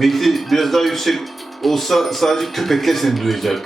Belki biraz daha yüksek olsa sadece köpekler seni duyacak.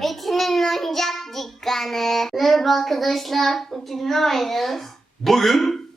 Metin'in oyuncak dükkanı. Merhaba arkadaşlar. Bugün ne oynuyoruz? Bugün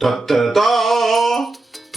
da da da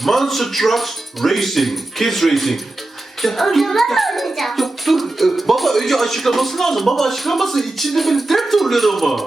Monster Trucks Racing, Kids Racing. Ya, Önce ben oynayacağım. Dur, dur. Baba önce açıklaması lazım. Baba açıklaması içinde beni dert oluyor ama.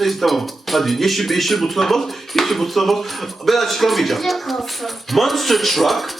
Neyse tamam. Hadi yeşil yeşil butona bas. Yeşil butona bas. Ben açıklamayacağım. Sıcak olsun. Monster Truck.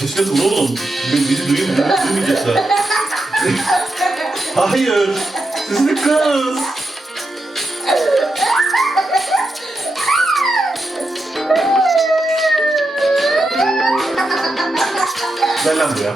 Ses yapın oğlum. Bi- Bizi duyun, duymayacaklar. Hayır. Siz de kız. Gel lan buraya.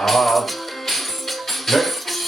Aa. Ne?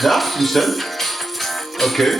Ne yaptın sen? Okey.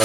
Ee,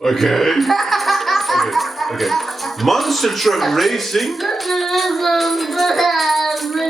Okay. okay. Okay. Monster Truck Racing.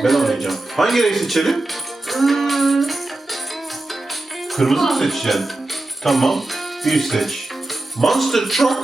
Ben oynayacağım. Hangi renk seçelim? Kırmızı mı seçeceksin? Tamam. Bir seç. Monster Truck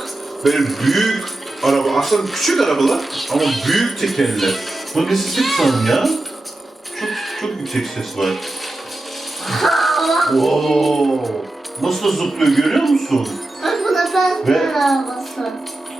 böyle büyük araba. Aslında küçük arabalar ama büyük tekerler. Bu ne ses sanırım ya? Çok çok yüksek ses var. Wow. Nasıl zıplıyor görüyor musun? Bak buna ben Ve- arabası.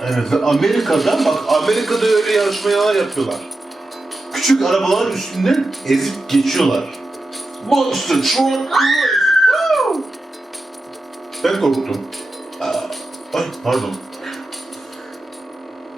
Evet ve Amerika'da bak Amerika'da öyle yarışmalar yapıyorlar. Küçük arabaların üstünden ezip geçiyorlar. Monster Truck! Ben korktum. Aa, Ay pardon.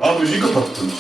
Aa müziği kapattın.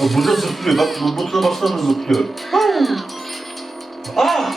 Bak burada zıplıyor. Bak bu butona basmadan zıplıyor. Aa!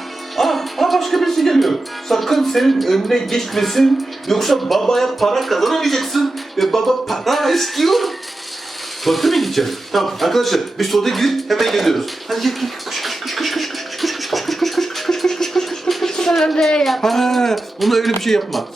Başka birisi geliyor. Sakın senin önüne geçmesin. Yoksa babaya para kazanamayacaksın. Ve baba para istiyor. Tuvalete mi gideceğiz? Tamam arkadaşlar biz tuvalete gidip hemen geliyoruz. Hadi gel gel koş koş koş koş koş koş koş koş koş koş koş koş koş koş koş koş koş koş koş Sana böyle yap. Ha, ona öyle bir şey yapma.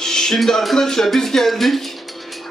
Şimdi arkadaşlar biz geldik.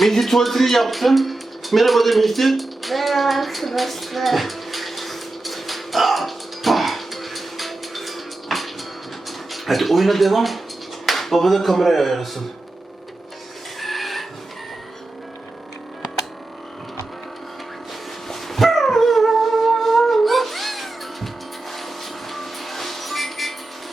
Mehdi tuvaletini yaptım. Merhaba de Mehdi. Merhaba arkadaşlar. Hadi oyuna devam. Baba da kamerayı ayarlasın.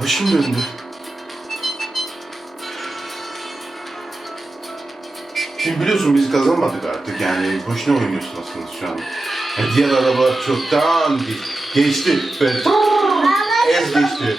Başım döndü. Şimdi biliyorsun biz kazanmadık artık yani boşuna oynuyorsun aslında şu an. Ya diğer araba çoktan ge- geçti. Böyle ez geçti.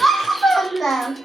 Bakalım.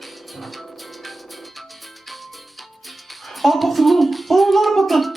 Al bakalım. Onlara bakın.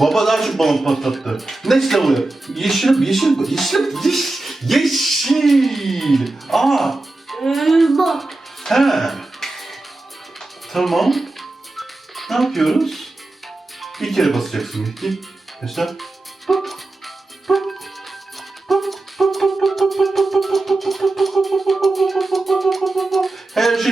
Baba daha çok balon patlattı. Neyse bu. Yeşil, yeşil, yeşil, yeşil. Yeşil. Aa. Hmm, bu. He. Tamam. Ne yapıyoruz? Bir kere basacaksın Bir Miki. Göster.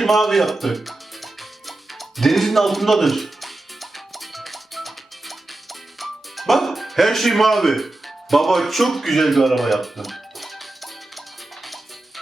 Mavi yaptı. Denizin altındadır. Bak her şey mavi. Baba çok güzel bir araba yaptı.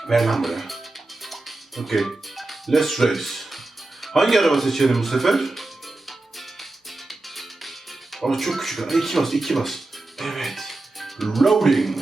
Ver lan buraya. Okay. Let's race. Hangi araba seçelim bu sefer? Ama çok küçük araba. İki bas, iki bas. Evet. Loading.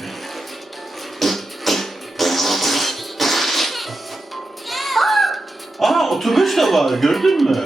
Otobüs de var gördün mü?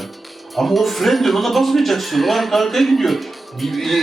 Ama o fren diyor ona basmayacaksın. O arka arkaya gidiyor.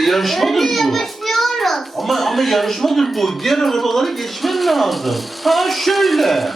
Yarışmadır bu. başlıyoruz. Ama ama yarışmadır bu. Diğer arabalara geçmen lazım. Ha şöyle.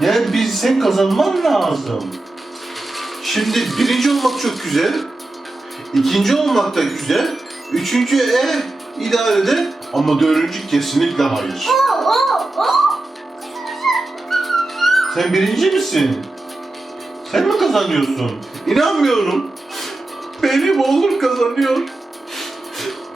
Yani biz sen kazanman lazım. Şimdi birinci olmak çok güzel. İkinci olmak da güzel. Üçüncü e idarede ama dördüncü kesinlikle hayır. Oo, oo, oo. Sen birinci misin? Sen mi kazanıyorsun? İnanmıyorum. Benim oğlum kazanıyor.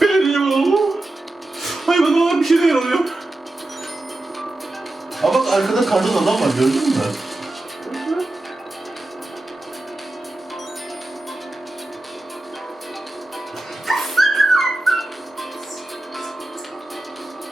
Benim oğlum. Ay bana bir şeyler oluyor. Aa bak arkada kardan adam var gördün mü?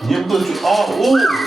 Niye bu kadar çok... Aa o.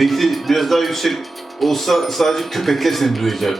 Mehdi biraz daha yüksek olsa sadece köpekler seni duyacak.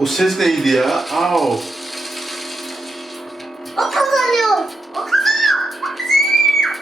O ses neydi ya? Au. O kazanıyor. O kazanıyor.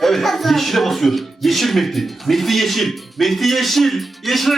Evet, Kazandı. yeşile basıyor. Yeşil Mehdi. Mehdi yeşil. Mehdi yeşil. Yeşil.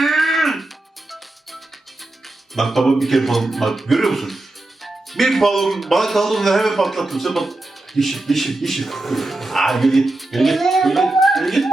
Bak baba bir kere balon, bak görüyor musun? Bir balon bana kaldığında hemen patlattım. Sen bak. Yeşil, yeşil, yeşil. Aa, yürü git, yürü git, yürü git, yürü git.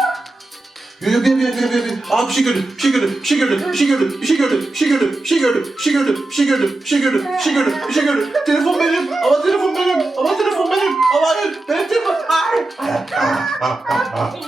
Yürü, yürü, yürü, yürü, yürü. Aa bir şey gördüm, bir şey gördüm, bir şey gördüm, bir şey gördüm, bir şey gördüm, bir şey gördüm, bir şey gördüm, bir şey gördüm, bir şey gördüm, bir şey gördüm, bir şey gördüm, bir şey gördüm. Telefon benim, ama telefon benim, ama telefon benim, ama hayır, benim telefon. Ay.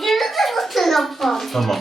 Gerisi bu telefon. Tamam.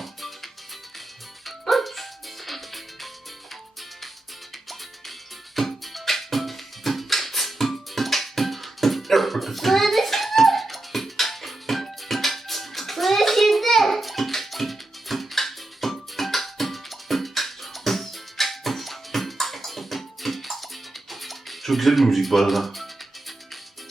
Çok güzel bir müzik bu arada.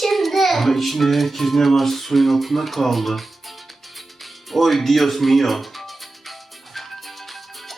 Şimdi. Ama içinde herkes ne varsa suyun altında kaldı. Oy Dios mio.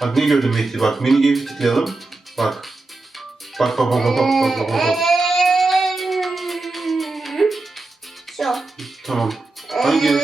Bak ne gördün Mehdi bak mini game'i tıklayalım. Bak. Bak bak bak bak bak bak bak bak. Tamam. Hangi?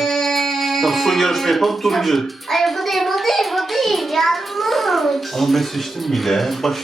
Tamam son yarışma yapalım turuncu. Ay bu değil bu değil bu değil yanlış. Ama ben seçtim bile. Baş.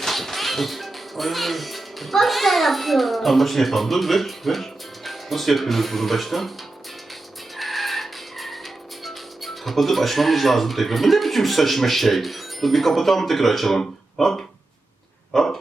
Ay. Boşta yapıyorum. Tamam baştan yapalım. Dur ver ver. Nasıl yapıyoruz bunu baştan? Kapatıp açmamız lazım tekrar. Bu ne biçim saçma şey? Dur bir kapatalım tekrar açalım. Hop. Hop.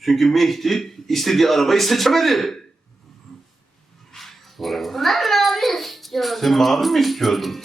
Çünkü Mehdi istediği arabayı seçemedi. Ben mavi istiyorum. Sen mavi mi istiyordun?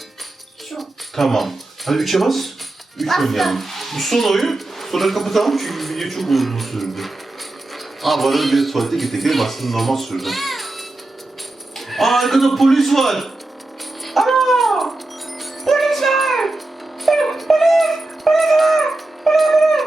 Şu. Tamam. Hadi üçe bas. Üç Bastım. oynayalım. Bu son oyun. Sonra kapatalım çünkü video çok uzun sürdü. Aa bu arada bir tuvalete gittik değil mi? Aslında normal sürdü. Aa arkada polis var. Ana! Polis var! Polis! Polis! Polis var! Polis var!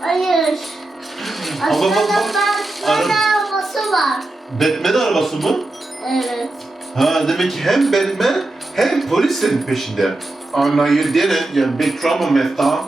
Hayır. Bak, Aslında bak. ben Ara- arabası var. Batman arabası mı? Evet. Ha demek ki hem Batman hem polis senin peşinde. Oh no you didn't. You're big trouble Mehta.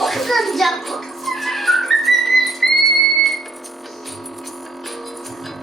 O kazanacak.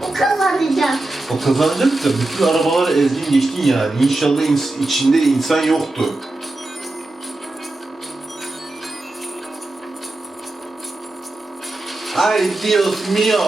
O kazanacak. O kazanacak da bütün arabaları ezgin geçtin yani. İnşallah ins- içinde insan yoktu. Ay Dios mío.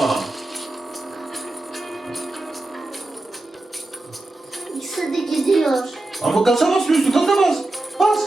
De gidiyor. Ama gaza basmıyorsun, gaza bas. Bas.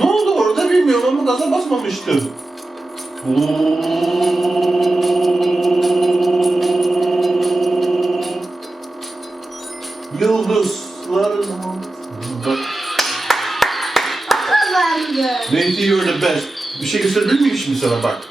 Ne oldu orada bilmiyorum ama gaza basmamıştım. Yıldızların altında. Mehdi you're the best. Bir şey gösterebilir miyim şimdi sana bak.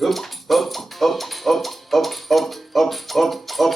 Hop hop hop hop hop hop hop hop hop.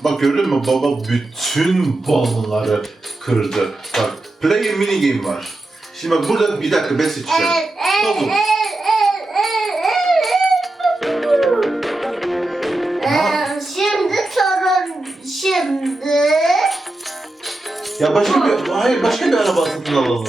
Bak gördün mü baba bütün balonları kırdı. Bak play mini game var. Şimdi bak burada bir dakika ben seçeceğim. Tamam. Ee, Şimdi sorun şimdi. Ya başka bir hayır başka bir araba satın alalım.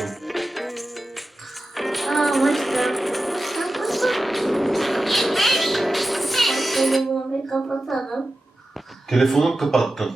Telefonu kapattın.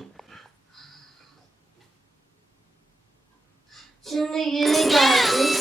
Şimdi geri geldik.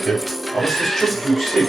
Okey. Ama ses çok yüksek.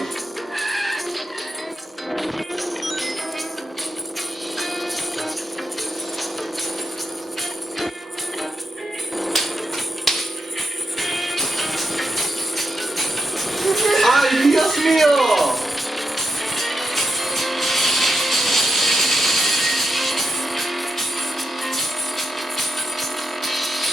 Ay Dios mío.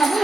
Kafam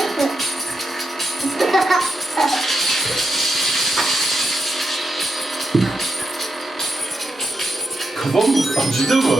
acıdı mı?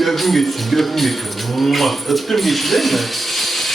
Öpüm geçsin, öpüm geçsin. Öptüm geçti değil mi?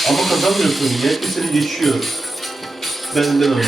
Ama kazanmıyorsun. Yetki seni geçiyor. Benden onu.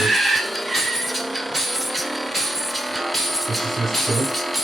Nasılsın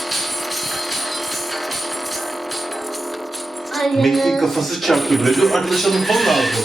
sana? Mehmet'in kafası çarpıyor böyle. Dur arkadaş anlatmam lazım.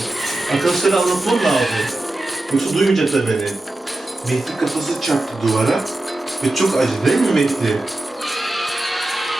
Arkadaşlara anlatmam lazım. Yoksa duymayacaklar beni. Mehmet'in kafası çarptı duvara. Ve çok acı değil mi Mehdi?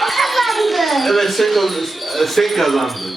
O kazandı. Evet sen, kaz- sen kazandın.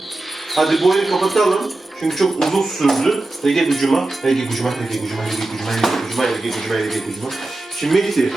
Hadi bu oyunu kapatalım. Çünkü çok uzun sürdü. Rege gücüma, rege gücüma, rege gücüma, rege gücüma, rege gücüma, rege gücüma, rege gücüma. Şimdi Mehdi,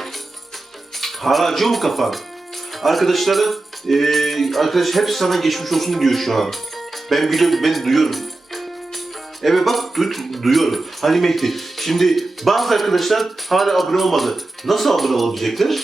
hala acıyor mu kafan? Arkadaşların, eee arkadaş hepsi sana geçmiş olsun diyor şu an. Ben biliyorum, ben duyuyorum. Evet bak du duyuyorum. Hadi Mehdi, şimdi bazı arkadaşlar hala abone olmadı. Nasıl abone olabilecekler?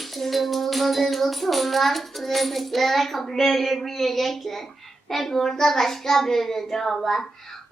Bunları butonlar tıklara kabul edebilecekler. Ve burada başka bir video var.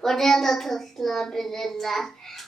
Buraya da tıklayabilirler.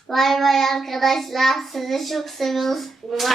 Bay bay arkadaşlar. Sizi çok seviyoruz. Bye.